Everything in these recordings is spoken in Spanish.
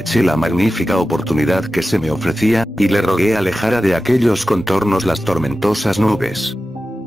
Aproveché la magnífica oportunidad que se me ofrecía, y le rogué alejara de aquellos contornos las tormentosas nubes.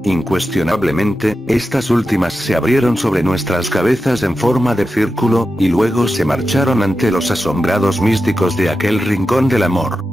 Incuestionablemente, estas últimas se abrieron sobre nuestras cabezas en forma de círculo, y luego se marcharon ante los asombrados místicos de aquel rincón del amor.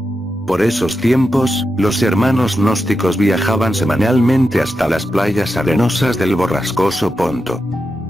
Por esos tiempos, los hermanos gnósticos viajaban semanalmente hasta las playas arenosas del borrascoso Ponto.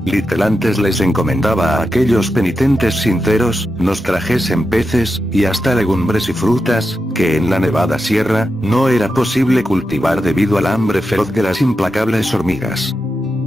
Litelantes les encomendaba a aquellos penitentes sinceros, nos trajesen peces, y hasta legumbres y frutas, que en la nevada sierra, no era posible cultivar debido al hambre feroz de las implacables hormigas.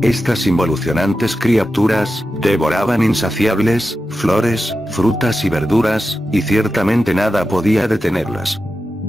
Estas involucionantes criaturas, devoraban insaciables, flores, frutas y verduras, y ciertamente nada podía detenerlas.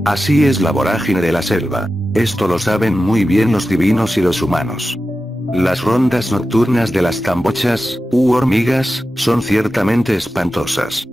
Así es la vorágine de la selva. Esto lo saben muy bien los divinos y los humanos. Las rondas nocturnas de las cambochas, u hormigas, son ciertamente espantosas.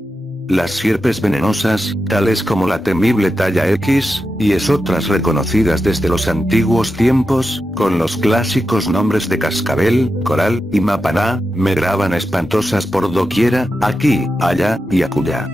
Las sierpes venenosas, tales como la temible talla X, y es otras reconocidas desde los antiguos tiempos, con los clásicos nombres de cascabel, coral, y mapaná, medraban espantosas por doquiera, aquí, allá, y acullá.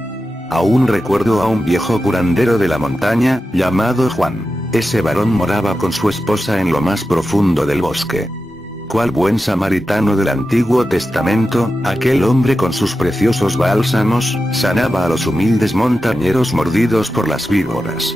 Aún recuerdo a un viejo curandero de la montaña, llamado Juan. Ese varón moraba con su esposa en lo más profundo del bosque. Cual buen samaritano del Antiguo Testamento, aquel hombre con sus preciosos bálsamos, sanaba a los humildes montañeros mordidos por las víboras.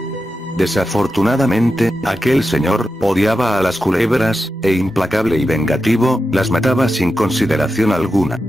Desafortunadamente, aquel señor, odiaba a las culebras, e implacable y vengativo, las mataba sin consideración alguna.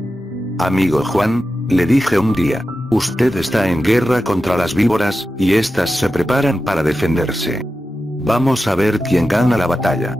Amigo Juan, le dije un día, usted está en guerra contra las víboras, y éstas se preparan para defenderse. Vamos a ver quién gana la batalla.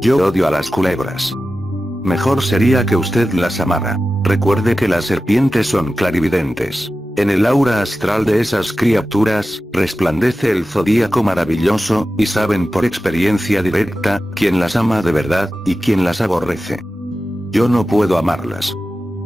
Yo odio a las culebras. Mejor sería que usted las amara. Recuerde que las serpientes son clarividentes. En el aura astral de esas criaturas, resplandece el zodíaco maravilloso, y saben por experiencia directa, quién las ama de verdad, y quién las aborrece. Yo no puedo amarlas.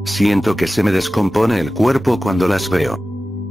Siento que se me descompone el cuerpo cuando las veo.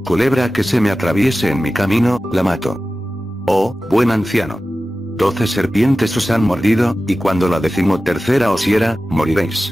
Culebra que se me atraviese en mi camino, la mato. Oh, buen anciano. Doce serpientes os han mordido, y cuando la decimotercera os hiera, moriréis.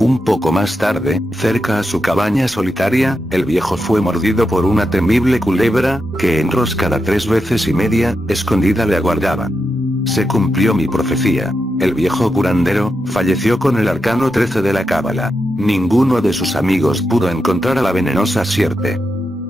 Un poco más tarde, cerca a su cabaña solitaria, el viejo fue mordido por una temible culebra, que enroscada tres veces y media, escondida le aguardaba. Se cumplió mi profecía. El viejo curandero, falleció con el arcano 13 de la cábala. Ninguno de sus amigos pudo encontrar a la venenosa sierpe.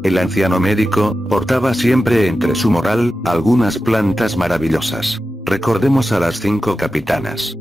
El anciano médico, portaba siempre entre su moral, algunas plantas maravillosas. Recordemos a las cinco capitanas.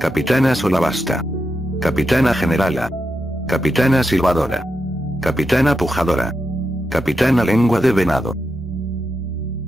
Capitana Solabasta. Capitana Generala. Capitana Silbadora. Capitana Pujadora. Capitana Lengua de Venado.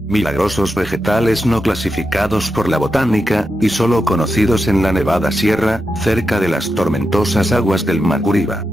Milagrosos vegetales no clasificados por la botánica, y solo conocidos en la Nevada Sierra, cerca de las tormentosas aguas del Maguriba.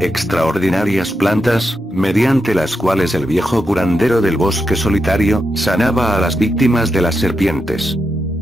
Extraordinarias plantas, mediante las cuales el viejo curandero del bosque solitario, sanaba a las víctimas de las serpientes.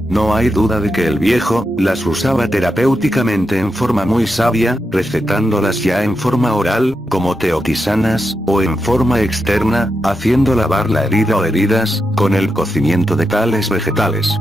No hay duda de que el viejo, las usaba terapéuticamente en forma muy sabia, recetándolas ya en forma oral, como teotisanas, o en forma externa, haciendo lavar la herida o heridas, con el cocimiento de tales vegetales.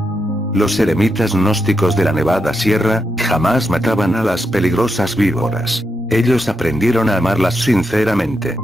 Los eremitas gnósticos de la Nevada Sierra, jamás mataban a las peligrosas víboras. Ellos aprendieron a amarlas sinceramente.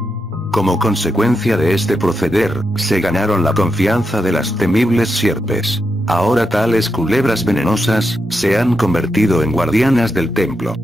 Como consecuencia de este proceder, se ganaron la confianza de las temibles sierpes. Ahora tales culebras venenosas, se han convertido en guardianas del templo.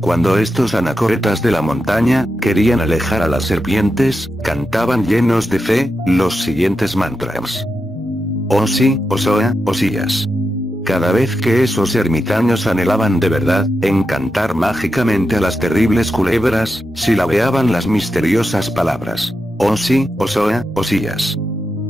Cuando estos anacoretas de la montaña, querían alejar a las serpientes, cantaban llenos de fe, los siguientes mantras. Osi, Osoa, Osías. Cada vez que esos ermitaños anhelaban de verdad, encantar mágicamente a las terribles culebras, silabeaban las misteriosas palabras. Osi, Osoa, Osías.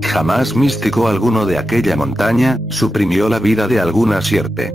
Jamás místico alguno de aquella montaña, suprimió la vida de alguna sierpe.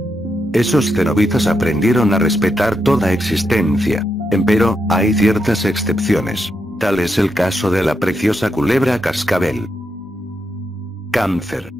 Esos cenobitas aprendieron a respetar toda existencia. Empero, hay ciertas excepciones. Tal es el caso de la preciosa culebra cascabel. Cáncer.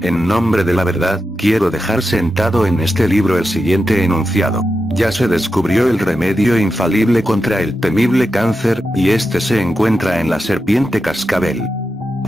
En nombre de la verdad, quiero dejar sentado en este libro el siguiente enunciado. Ya se descubrió el remedio infalible contra el temible cáncer, y este se encuentra en la serpiente cascabel.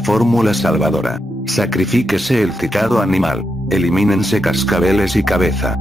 Fórmula salvadora. Sacrifíquese el citado animal. Elimínense cascabeles y cabeza.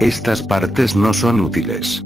Estas partes no son útiles.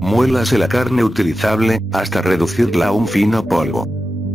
muélase la carne utilizable, hasta reducirla a un fino polvo.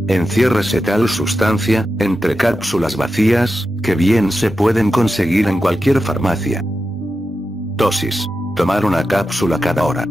Enciérrese tal sustancia, entre cápsulas vacías, que bien se pueden conseguir en cualquier farmacia. Dosis. Tomar una cápsula cada hora.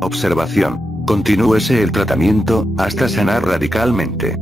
Observación. Continúese el tratamiento, hasta sanar radicalmente.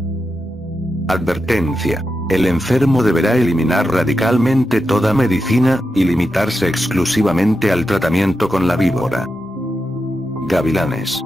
Advertencia. El enfermo deberá eliminar radicalmente toda medicina, y limitarse exclusivamente al tratamiento con la víbora. Gavilanes.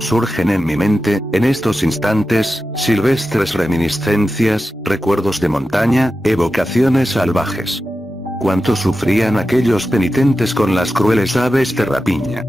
Surgen en mi mente, en estos instantes, silvestres reminiscencias, recuerdos de montaña, evocaciones salvajes. Cuánto sufrían aquellos penitentes con las crueles aves de rapiña.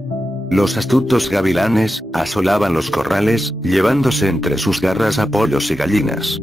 Los astutos gavilanes, asolaban los corrales, llevándose entre sus garras a pollos y gallinas.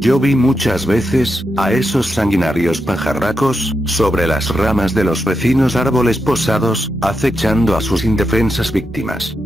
Yo vi muchas veces, a esos sanguinarios pajarracos, sobre las ramas de los vecinos árboles posados, acechando a sus indefensas víctimas.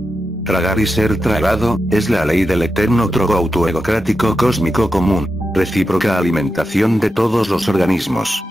Tragar y ser tragado, es la ley del eterno trogo autoegocrático cósmico común, recíproca alimentación de todos los organismos.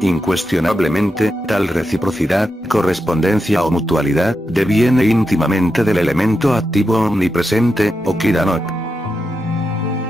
Incuestionablemente, tal reciprocidad, correspondencia o mutualidad, deviene íntimamente del elemento activo omnipresente, o.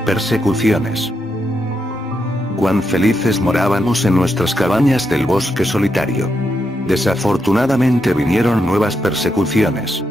Persecuciones. Cuán felices morábamos en nuestras cabañas del bosque solitario. Desafortunadamente vinieron nuevas persecuciones.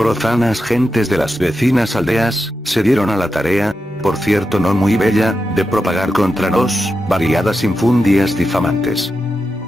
Profanas gentes de las vecinas aldeas, se dieron a la tarea, por cierto no muy bella, de propagar contra nos, variadas infundias difamantes.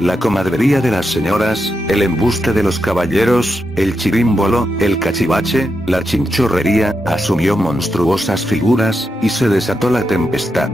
La comadrería de las señoras, el embuste de los caballeros, el chirímbolo, el cachivache, la chinchorrería, asumió monstruosas figuras, y se desató la tempestad.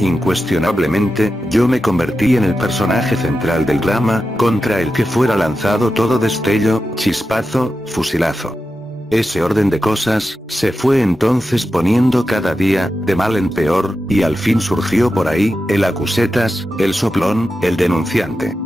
Incuestionablemente, yo me convertí en el personaje central del drama, contra el que fuera lanzado todo destello, chispazo, fusilazo. Ese orden de cosas, se fue entonces poniendo cada día, de mal en peor, y al fin surgió por ahí, el acusetas, el soplón, el denunciante.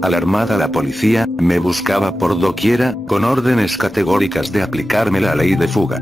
Alarmada la policía, me buscaba por doquiera, con órdenes categóricas de aplicarme la ley de fuga.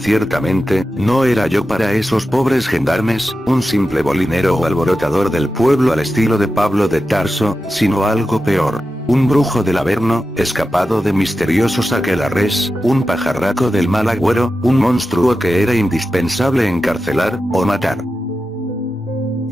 Ciertamente, no era yo para esos pobres gendarmes, un simple bolinero o alborotador del pueblo al estilo de Pablo de Tarso, sino algo peor. Un brujo del Averno, escapado de misteriosos aquelarres, un pajarraco del mal agüero, un monstruo que era indispensable encarcelar, o matar.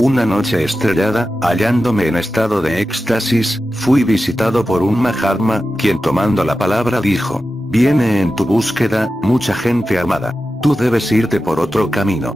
Una noche estrellada, hallándome en estado de éxtasis, fui visitado por un Mahatma, quien tomando la palabra dijo, Viene en tu búsqueda, mucha gente armada. Tú debes irte por otro camino.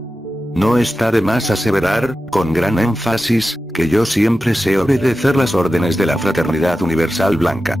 No está de más aseverar, con gran énfasis, que yo siempre sé obedecer las órdenes de la Fraternidad Universal Blanca.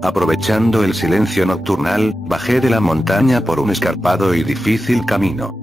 Aprovechando el silencio nocturnal, bajé de la montaña por un escarpado y difícil camino.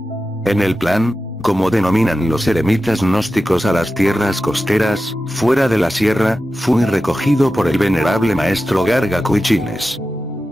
En el plan, como denominan los eremitas gnósticos a las tierras costeras, fuera de la sierra, fui recogido por el venerable maestro Garga Cuichines.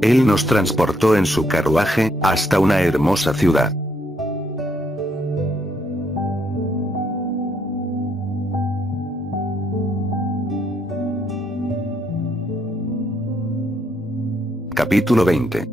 Él nos transportó en su carruaje, hasta una hermosa ciudad. Capítulo 20.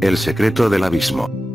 El secreto del abismo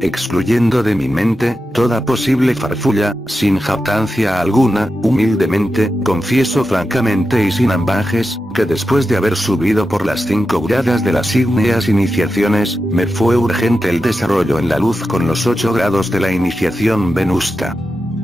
excluyendo de mi mente, toda posible farfulla, sin jactancia alguna, humildemente, confieso francamente y sin ambajes, que después de haber subido por las cinco gradas de las ígneas iniciaciones, me fue urgente el desarrollo en la luz con los ocho grados de la iniciación venusta.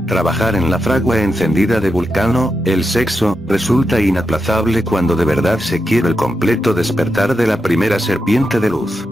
Trabajar en la fragua encendida de Vulcano, el sexo, resulta inaplazable cuando de verdad se quiere el completo despertar de la primera serpiente de luz.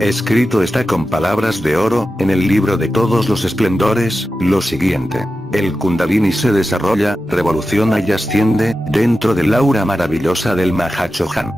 Escrito está con palabras de oro, en el libro de todos los esplendores, lo siguiente. El Kundalini se desarrolla, revoluciona y asciende, dentro del aura maravillosa del Mahachohan.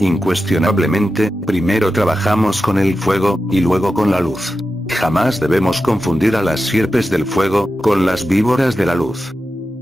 Incuestionablemente, primero trabajamos con el fuego, y luego con la luz. Jamás debemos confundir a las sierpes del fuego, con las víboras de la luz.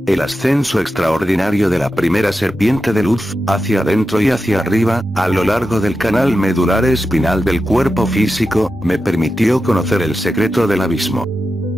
El ascenso extraordinario de la primera serpiente de luz, hacia adentro y hacia arriba, a lo largo del canal medular espinal del cuerpo físico, me permitió conocer el secreto del abismo.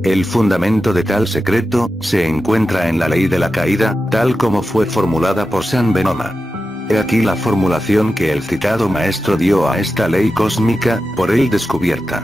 El fundamento de tal secreto, se encuentra en la ley de la caída, tal como fue formulada por San Benoma. He aquí la formulación que el citado maestro dio a esta ley cósmica, por él descubierta.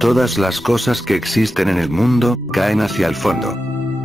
Todas las cosas que existen en el mundo, caen hacia el fondo.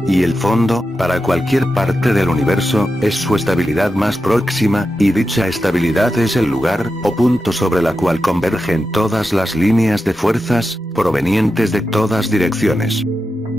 Y el fondo, para cualquier parte del universo, es su estabilidad más próxima, y dicha estabilidad es el lugar, o punto sobre la cual convergen todas las líneas de fuerzas, provenientes de todas direcciones.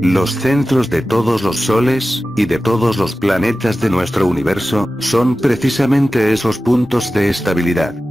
Los centros de todos los soles, y de todos los planetas de nuestro universo, son precisamente esos puntos de estabilidad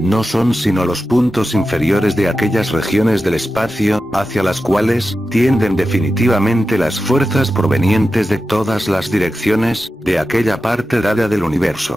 no son sino los puntos inferiores de aquellas regiones del espacio, hacia las cuales, tienden definitivamente las fuerzas provenientes de todas las direcciones, de aquella parte dada del universo.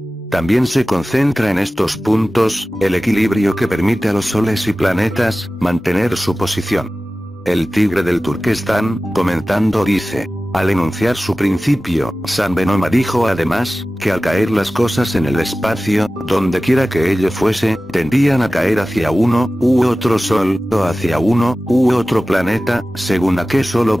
También se concentra en estos puntos, el equilibrio que permite a los soles y planetas, mantener su posición. El tigre del Turquestán, comentando dice, al enunciar su principio, San Benoma dijo además, que al caer las cosas en el espacio, donde quiera que ello fuese, tendían a caer hacia uno, u otro sol, o hacia uno, u otro planeta, según a qué solo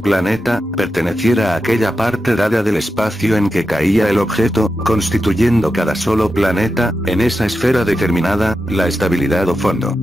planeta, perteneciera a aquella parte dada del espacio en que caía el objeto, constituyendo cada solo planeta, en esa esfera determinada, la estabilidad o fondo.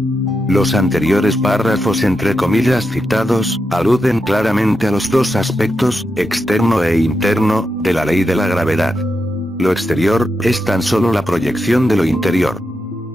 Los anteriores párrafos entre comillas citados, aluden claramente a los dos aspectos, externo e interno, de la ley de la gravedad. Lo exterior, es tan solo la proyección de lo interior.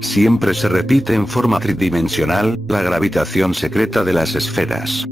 Siempre se repite en forma tridimensional, la gravitación secreta de las esferas.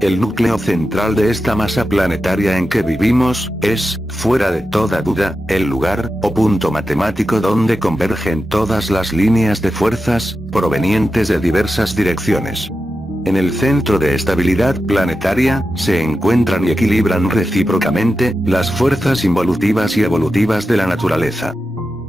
El núcleo central de esta masa planetaria en que vivimos, es, fuera de toda duda, el lugar, o punto matemático donde convergen todas las líneas de fuerzas, provenientes de diversas direcciones. En el centro de estabilidad planetaria, se encuentran y equilibran recíprocamente, las fuerzas involutivas y evolutivas de la naturaleza.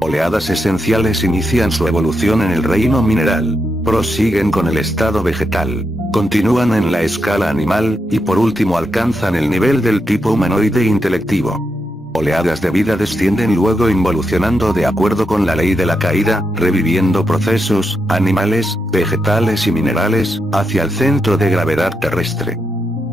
Oleadas esenciales inician su evolución en el reino mineral, prosiguen con el estado vegetal, continúan en la escala animal, y por último alcanzan el nivel del tipo humanoide intelectivo. Oleadas de vida descienden luego involucionando de acuerdo con la ley de la caída, reviviendo procesos, animales, vegetales y minerales, hacia el centro de gravedad terrestre.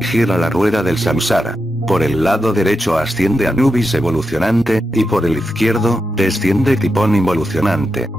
Gira la rueda del samsara. Por el lado derecho asciende Anubis evolucionante, y por el izquierdo, desciende Tipón involucionante.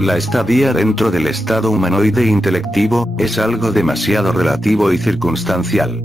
La estadía dentro del estado humanoide intelectivo, es algo demasiado relativo y circunstancial.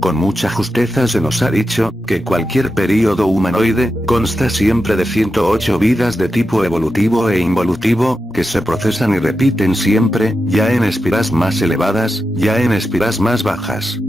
Con mucha justeza se nos ha dicho, que cualquier período humanoide, consta siempre de 108 vidas de tipo evolutivo e involutivo, que se procesan y repiten siempre, ya en espiras más elevadas, ya en espiras más bajas.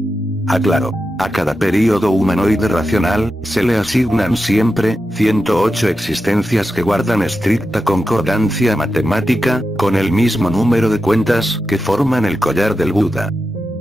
Aclaro. A cada período humanoide racional, se le asignan siempre, 108 existencias que guardan estricta concordancia matemática, con el mismo número de cuentas, que forman el collar del Buda.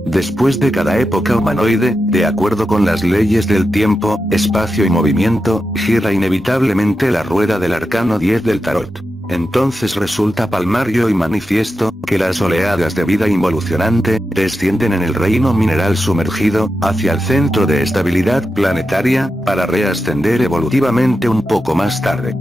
Después de cada época humanoide, de acuerdo con las leyes del tiempo, espacio y movimiento, gira inevitablemente la rueda del arcano 10 del tarot. Entonces resulta palmario y manifiesto, que las oleadas de vida involucionante, descienden en el reino mineral sumergido, hacia el centro de estabilidad planetaria, para reascender evolutivamente un poco más tarde.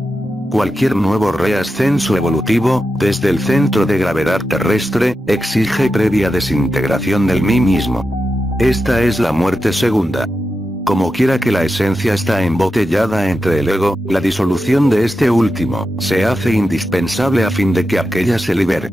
Cualquier nuevo reascenso evolutivo, desde el centro de gravedad terrestre, exige previa desintegración del mí mismo. Esta es la muerte segunda. Como quiera que la esencia está embotellada entre el ego, la disolución de este último, se hace indispensable a fin de que aquella se libere.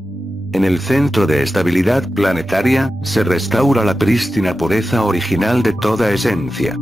En el centro de estabilidad planetaria, se restaura la prístina pureza original de toda esencia.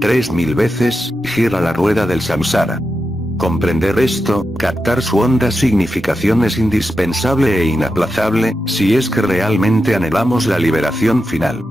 Tres mil veces, gira la rueda del samsara. Comprender esto, captar su honda significación es indispensable e inaplazable, si es que realmente anhelamos la liberación final.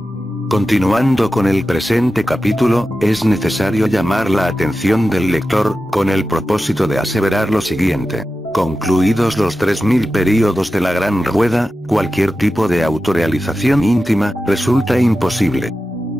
Continuando con el presente capítulo, es necesario llamar la atención del lector, con el propósito de aseverar lo siguiente. Concluidos los 3.000 períodos de la gran rueda, cualquier tipo de autorrealización íntima, resulta imposible.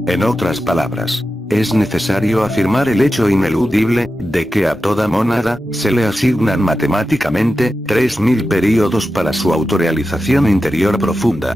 En otras palabras, es necesario afirmar el hecho ineludible, de que a toda mónada, se le asignan matemáticamente, 3.000 períodos para su autorrealización interior profunda.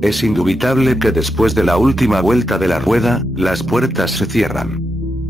Es indubitable que después de la última vuelta de la rueda, las puertas se cierran.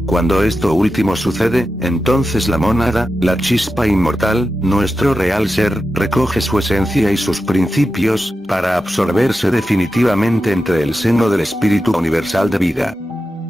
Cuando esto último sucede, entonces la mónada, la chispa inmortal, nuestro real ser, recoge su esencia y sus principios, para absorberse definitivamente entre el seno del espíritu universal de vida.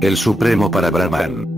El supremo para Brahman.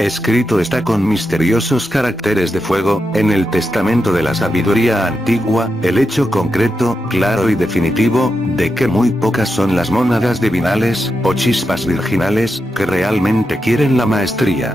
Escrito está con misteriosos caracteres de fuego, en el testamento de la sabiduría antigua, el hecho concreto, claro y definitivo, de que muy pocas son las mónadas divinales, o chispas virginales, que realmente quieren la maestría.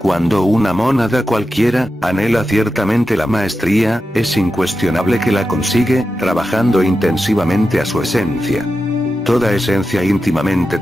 Cuando una mónada cualquiera, anhela ciertamente la maestría, es incuestionable que la consigue, trabajando intensivamente a su esencia. Toda esencia íntimamente